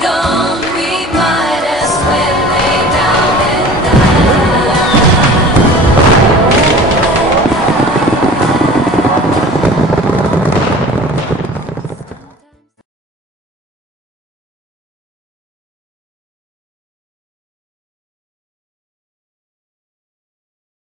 don't